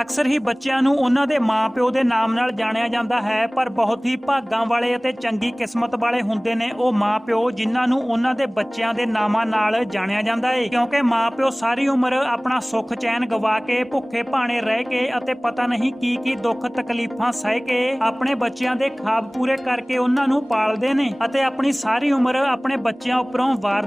ਅਕਸਰ ਹੀ ਬੱਚਿਆਂ ਨੂੰ ਉਹਨਾਂ ਦੇ ਮਾਪਿਓ ਦੇ ਨਾਮ ਨਾਲ ਜਾਣਿਆ ਜਾਂਦਾ ਹੈ, ਪਰ ਬਹੁਤ ਹੀ ਭਾਗਾਂ ਵਾਲੇ ਅਤੇ ਚੰਗੀ ਕਿਸਮਤ ਵਾਲੇ ਹੁੰਦੇ ਨੇ ਉਹ ਮਾਪਿਓ, ਜਿਨ੍ਹਾਂ ਨੂੰ ਉਹਨਾਂ ਦੇ ਬੱਚਿਆਂ ਦੇ ਨਾਮਾਂ ਨਾਲ ਜਾਣਿਆ ਜਾਂਦਾ ਹੈ ਕਿਉਂਕਿ ਮਾਪਿਓ ਸਾਰੀ ਉਮਰ ਆਪਣਾ ਸੁੱਖ ਚੈਨ ਗਵਾ ਕੇ, ਭੁੱਖੇ ਭਾਣੇ ਰਹਿ ਕੇ ਅਤੇ ਪਤਾ ਨਹੀਂ ਕੀ ਕੀ ਦੁੱਖ ਤਕਲੀਫਾਂ ਸਹਿ ਕੇ ਆਪਣੇ ਬੱਚਿਆਂ ਦੇ ਖਾਬ ਪੂਰੇ ਕਰਕੇ ਉਹਨਾਂ ਨੂੰ ਪਾਲਦੇ ਨੇ ਅਤੇ ਆਪਣੀ ਸਾਰੀ ਉਮਰ ਆਪਣੇ ਬੱਚਿਆਂ ਉੱਪਰੋਂ ਵਾਰ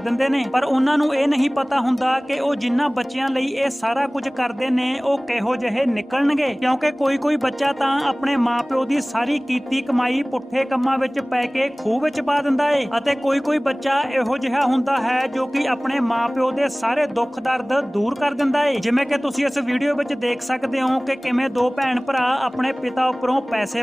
ਦਿੰਦੇ ਨੇ। ਪਰ ਉਹਨਾਂ ਨੂੰ ਇਹ ਨਹੀਂ ਪਤਾ ਹੁੰਦਾ ਕਿ ਉਹ ਜਿਨ੍ਹਾਂ ਬੱਚਿਆਂ ਲਈ ਇਹ ਸਾਰਾ ਕੁਝ ਕਰਦੇ ਨੇ, ਉਹ ਕਿਹੋ ਜਿਹੇ ਨਿਕਲਣਗੇ, ਕਿਉਂਕਿ ਕੋਈ ਕੋਈ ਬੱਚਾ ਤਾਂ ਆਪਣੇ ਮਾਪਿਓ ਦੀ ਸਾਰੀ ਕੀਤੀ ਕਮਾਈ ਪੁੱਠੇ ਕੰਮਾਂ ਵਿੱਚ ਪੈ ਕੇ ਖੂਹ ਵਿੱਚ ਪਾ ਦਿੰਦਾ ਏ। ਅਤੇ ਕੋਈ ਕੋਈ ਬੱਚਾ ਇਹੋ ਜਿਹਾ ਹੁੰਦਾ ਹੈ ਜੋ ਕਿ ਆਪਣੇ ਮਾਪਿਓ ਦੇ ਸਾਰੇ ਦੁੱਖ ਦਰਦ ਦੂਰ ਕਰ ਦਿੰਦਾ ਏ। ਜਿਵੇਂ ਕਿ ਤੁਸੀਂ ਇਸ ਵੀਡੀਓ ਵਿੱਚ ਦੇਖ ਸਕਦੇ ਹੋ ਕਿ ਕਿਵੇਂ ਦੋ ਭੈਣ ਭਰਾ ਆਪਣੇ ਪਿਤਾ ਉੱਪਰੋਂ ਪੈਸੇ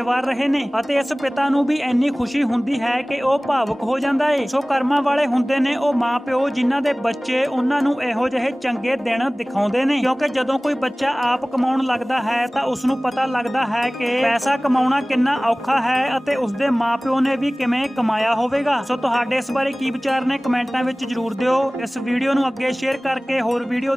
ਵਾਰ ਰਹੇ ਨੇ ਅਤੇ ਇਸ ਪਿਤਾ ਨੂੰ ਵੀ ਇੰਨੀ ਖੁਸ਼ੀ ਹੁੰਦੀ ਹੈ ਕਿ ਉਹ ਭਾਵੁਕ ਹੋ ਜਾਂਦਾ ਏ। ਸੋ ਕਰਮਾਂ ਵਾਲੇ ਹੁੰਦੇ ਨੇ ਉਹ ਮਾਪਿਓ ਜਿਨ੍ਹਾਂ ਦੇ ਬੱਚੇ ਉਹਨਾਂ ਨੂੰ ਇਹੋ ਜਿਹੇ ਚੰਗੇ ਦਿਨ ਦਿਖਾਉਂਦੇ ਨੇ, ਕਿਉਂਕਿ ਜਦੋਂ ਕੋਈ ਬੱਚਾ ਆਪ ਕਮਾਉਣ ਲੱਗ ਲੱਗਦਾ ਹੈ ਤਾਂ ਉਸ ਨੂੰ ਪਤਾ ਲੱਗਦਾ ਹੈ ਕਿ ਪੈਸਾ ਕਮਾਉਣਾ ਕਿੰਨਾ ਔਖਾ ਹੈ ਅਤੇ ਉਸ ਦੇ ਮਾਪਿਓ ਨੇ ਵੀ ਕਿਵੇਂ ਕਮਾਇਆ ਹੋਵੇਗਾ। ਸੋ ਤੁਹਾਡੇ ਇਸ ਬਾਰੇ ਕੀ ਵਿਚਾਰ ਨੇ ਕਮੈਂਟਾਂ ਵਿੱਚ ਜਰੂਰ ਦਿਓ। ਇਸ ਵੀਡੀਓ ਨੂੰ ਅੱਗੇ ਸ਼ੇਅਰ ਕਰਕੇ ਹੋਰ ਵੀਡੀਓ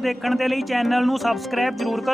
ਦੇਖਣ ਦੇ ਲਈ ਚੈਨਲ ਨੂੰ ਸਬਸਕ੍ਰਾਈਬ ਜਰੂਰ ਕਰੋ।